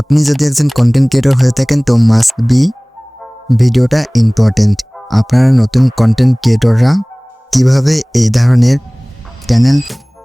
আপনি যদি একজন কন্টেন্ট ক্রিয়েটর হয়ে থাকেন, তো মাস্ট বি ভিডিওটা ইম্পর্টেন্ট আপনারা নতুন কন্টেন্ট ক্রিয়েটররা কীভাবে এই ধরনের চ্যানেল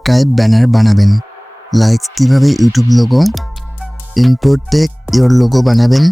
টাইপ ব্যানার বানাবেন? লাইক কীভাবে YouTube logo input take your logo বানাবেন?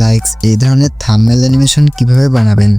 লাইকস এই ধরনের থাম্বনেল অ্যানিমেশন কীভাবে বানাবেন?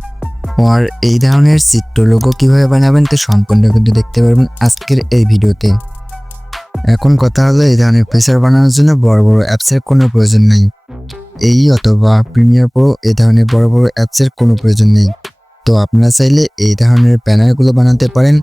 আর এই ধরনের চিত্র লোগো কীভাবে বানাবেন? তো সম্পূর্ণ কিন্তু দেখতে পারবেন আজকের এই ভিডিওতে। এখন কথা হলো, এই ধরনের প্রেসার বানানোর জন্য বড় বড় অ্যাপসের কোনো প্রয়োজন নেই। এই অথবা প্রিমিয়ার প্রো এই ধরনের বড় বড় অ্যাপসের কোনো প্রয়োজন নেই। তো আপনারা চাইলে এই ধরনের ব্যানারগুলো বানাতে পারেন।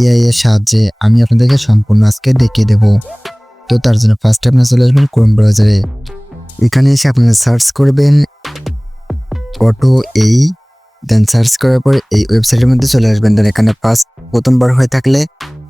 এআই এর সাহায্যে আমি আপনাদেরকে সম্পূর্ণ আজকে দেখিয়ে দেব। তো তার জন্য ফার্স্টে আপনারা চলে আসবেন ক্রোম ব্রাউজারে এখানে এসে আপনারা সার্চ করবেন অটো এই দেন সার্চ করার পর এই ওয়েবসাইটের মধ্যে চলে আসবেন। দেন এখানে ফার্স্ট প্রথমবার হয়ে থাকলে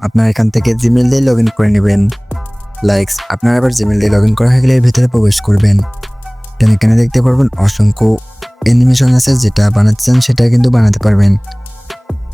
আপনার এখান থেকে জিমেল দিয়ে লগ ইন করে নেবেন। লাইকস আপনার আবার জিমেল দিয়ে লগ ইন করা হয়ে গেলে ভিতরে প্রবেশ করবেন। দেন এখানে দেখতে পারবেন অসংখ্য অ্যানিমেশন আছে, যেটা বানাতে চান সেটা কিন্তু বানাতে পারবেন।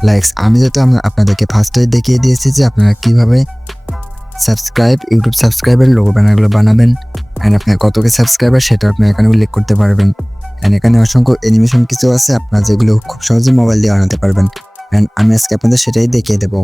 লাইকস আমি যেহেতু আপনাদেরকে ফার্স্টে দেখিয়ে দিয়েছি যে আপনারা কীভাবে সাবস্ক্রাইব ইউটিউব সাবস্ক্রাইবের লোগো ব্যানারগুলো বানাবেন অ্যান্ড আপনার কত কি সাবস্ক্রাইবার সেটা আপনি এখানে উল্লেখ করতে পারবেন। অ্যান্ড এখানে অসংখ্য অ্যানিমেশন কিছু আছে, আপনার যেগুলো খুব সহজে মোবাইল দিয়ে বানাতে পারবেন। অ্যান্ড আমি আজকে আপনাদের সেটাই দেখিয়ে দেবো।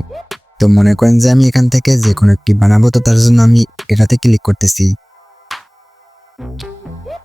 তো মনে করেন যে আমি এখান থেকে যে কোনো একটি বানাবো, তো তার জন্য আমি এটাতে ক্লিক করতেছি।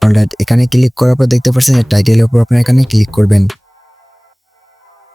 অলরাইট এখানে ক্লিক করার পর দেখতে পাচ্ছেন টাইটেলের উপর আপনারা এখানে ক্লিক করবেন।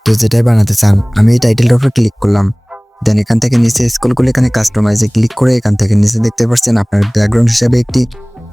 তো যেটাই বানাতে চান, আমি এই টাইটেলটার উপর ক্লিক করলাম। দেন এখান থেকে নিচে স্কুল করলে এখানে কাস্টমাইজে ক্লিক করে এখান থেকে নিচে দেখতে পাচ্ছেন আপনার ব্যাকগ্রাউন্ড হিসাবে একটি,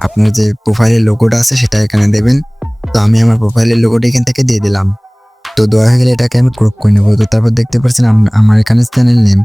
আপনার যে প্রোফাইলের লোগোটা আছে সেটা এখানে দেবেন। তো আমি আমার প্রোফাইলের লোগোটা এখান থেকে দিয়ে দিলাম। তো দেওয়া হয়ে গেলে এটাকে আমি ক্রপ করে নেব। তো তারপর দেখতে পাচ্ছেন আমার এখানে চ্যানেল নেম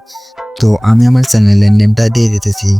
তো আমি আমার চ্যানেলের নেমটা দিয়ে দিতেছি।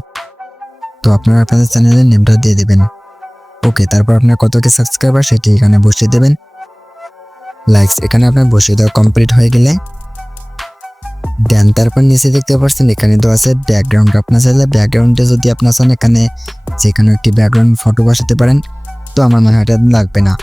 তো আপনারা আপনাদের চ্যানেলের নেমটা দিয়ে দেবেন। ওকে তারপর আপনার কত কি সাবস্ক্রাইবার সেটি এখানে বসিয়ে দেবেন। লাইকস এখানে আপনার বসিয়ে দেওয়া কমপ্লিট হয়ে গেলে। দেন তারপর নিচে দেখতে পাচ্ছেন এখানে তো আছে ব্যাকগ্রাউন্ড আপনার চাইলে ব্যাকগ্রাউন্ডে যদি আপনার চান এখানে যেখানে একটি ব্যাকগ্রাউন্ড ফটো বসাতে পারেন। তো আমার মনে হয় এটা লাগবে না।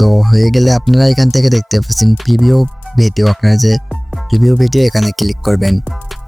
তো হয়ে গেলে আপনারা এখান থেকে দেখতে পাচ্ছেন প্রিভিউ ভিডিও আপনারা যে প্রিভিউ ভিডিও এখানে ক্লিক করবেন।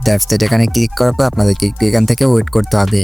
দ্যাটস দ্যাট এখানে ক্লিক করার পর আপনাদেরকে এখান থেকে ওয়েট করতে হবে।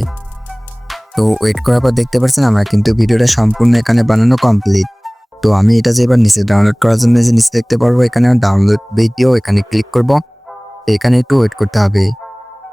তো ওয়েট করার পর দেখতে পাচ্ছেন আমার কিন্তু ভিডিওটা সম্পূর্ণ এখানে বানানো কমপ্লিট তো আমি এটা যে এবার নিচে ডাউনলোড করার জন্য যে নিচে দেখতে পারব, এখানে ডাউনলোড ভিডিও এখানে ক্লিক করব। এখানে একটু ওয়েট করতে হবে।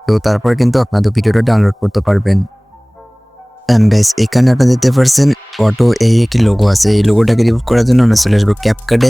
তো তারপর কিন্তু আপনাদের ভিডিওটা ডাউনলোড করতে পারবেন। অ্যান্ড গাইস এখানে আপনারা দেখতে পাচ্ছেন অটো, এই একটি লোগো আছে। এই লোগোটাকে রিমুভ করার জন্য আমরা চলে আসব ক্যাপকাটে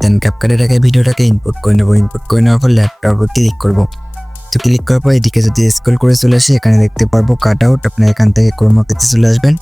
দেন ক্যাপকাটে রেখে ভিডিওটাকে ইনপুট করে নেব। ইনপুট করে নেওয়ার পর ল্যাপটপ ক্লিক করব। তো ক্লিক করার পর এদিকে যদি স্ক্রল করে চলে আসে, এখানে দেখতে পারব কাট আউট আপনি এখান থেকে ক্রোমাকিতে চলে আসবেন।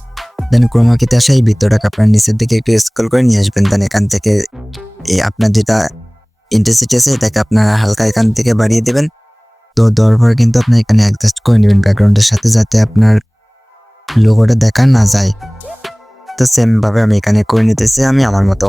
দেন ক্রোমাকিতে আসা এই ভিতরটাকে আপনার নিচের দিকে একটু স্ক্রল করে নিয়ে আসবেন। দেন এখান থেকে আপনার যেটা ইন্টেন্সিটি আছে, এটাকে আপনারা হালকা এখান থেকে বাড়িয়ে দেবেন। তো দেওয়ার পর কিন্তু আপনি এখানে অ্যাডজাস্ট করে নেবেন ব্যাকগ্রাউন্ডের সাথে, যাতে আপনার লোগোটা দেখা না যায়। তো সেম ভাবে আমি এখানে করে নিতেছি, আমি আমার মতো।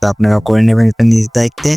তো আপনারা করে নেবেন এটা নিজ দায়িত্বে।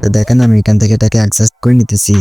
তো দেখেন আমি এখান থেকে এটাকে অ্যাডজাস্ট করে নিতেছি।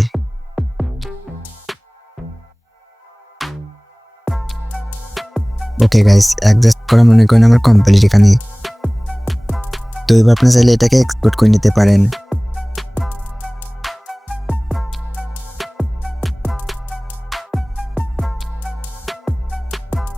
ওকে গাইস অ্যাডজাস্ট করা মনে করেন আমার কমপ্লিট এখানে। তো এবার আপনি চাইলে এটাকে এক্সপোর্ট করে নিতে পারেন।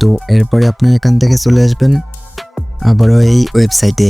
তো এরপরে আপনি এখান থেকে চলে আসবেন আবারও এই ওয়েবসাইটে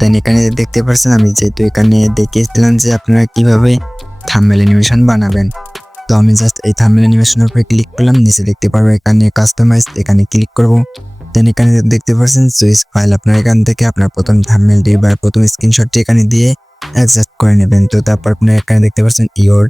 দেন এখানে দেখতে পাচ্ছেন আমি যেহেতু এখানে দেখিয়েছিলাম যে আপনারা কীভাবে থাম্বনেল অ্যানিমেশন বানাবেন। তো আমি জাস্ট এই থাম্বনেল অ্যানিমেশনের উপরে ক্লিক করলাম, নিচে দেখতে পারব এখানে কাস্টমাইজ এখানে ক্লিক করব। দেন এখানে দেখতে পাচ্ছেন চয়েস ফাইল আপনার এখান থেকে আপনার প্রথম থাম্বনেলটি বা প্রথম স্ক্রিনশটটি এখানে দিয়ে অ্যাডজাস্ট করে নেবেন। তো তারপর আপনি এখানে দেখতে পাচ্ছেন ইওর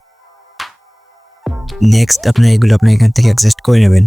নেক্সট আপনার এগুলো আপনার এখান থেকে অ্যাডজাস্ট করে নেবেন।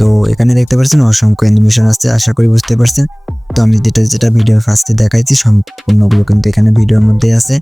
তো এখানে দেখতে পাচ্ছেন অসংখ্য অ্যানিমেশন আছে, আশা করি বুঝতে পারছেন। তো আমি যেটা যেটা ভিডিও ফার্স্টে দেখাইছি, সম্পূর্ণগুলো কিন্তু এখানে ভিডিওর মধ্যে আছে।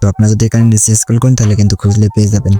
তো আপনারা যদি এখানে নিচে স্ক্রল করেন, তাহলে কিন্তু খুঁজলে পেয়ে যাবেন।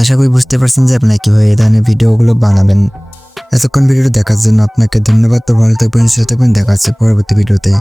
আশা করি বুঝতে পারছেন যে আপনারা কীভাবে এই ধরনের ভিডিওগুলো বানাবেন। এতক্ষণ ভিডিওটা দেখার জন্য আপনাকে ধন্যবাদ। তো ভালো থাকবেন, সুস্থ থাকবেন। দেখা হচ্ছে পরবর্তী ভিডিওতে